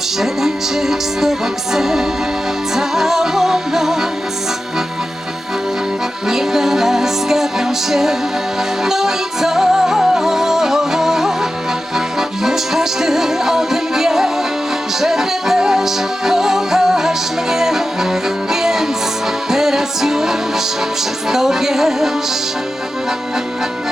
Przetańczyć z tobą chcę całą noc. Niech na nas zgadną się, no i co? Już każdy o tym wie, że ty też kochasz mnie. Więc teraz już wszystko wiesz.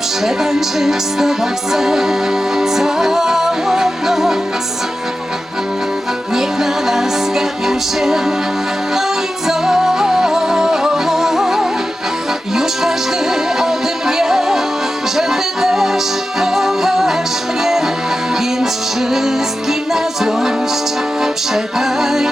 Przetańczyć z tobą chcę całą noc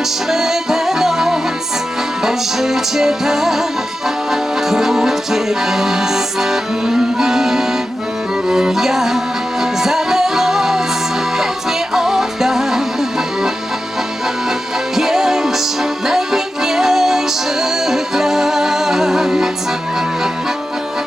przetańczmy tę noc Bo życie tak krótkie jest Mhm. Ja za tę noc chętnie oddam Pięć najpiękniejszych lat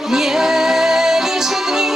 Nie liczy dni,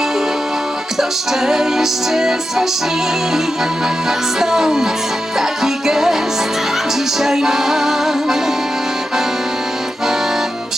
kto szczęście swe śni Stąd taki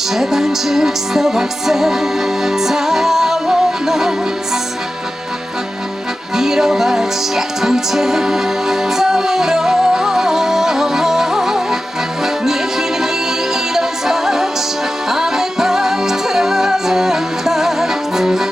Przetańczyć z tobą chcę całą noc. Wirować jak twój cień cały rok. Niech inni idą spać, a my pakt razem w takt.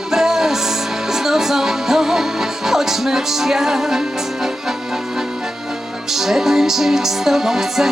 Wraz z nocą tą chodźmy w świat. Przetańczyć z tobą chcę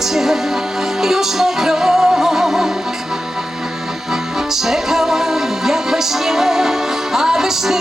cię już na krok. Czekałam jak we śnie, abyś ty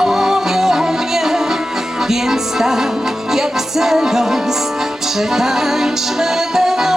objął mnie, więc tak jak chce los, przetańczmy tę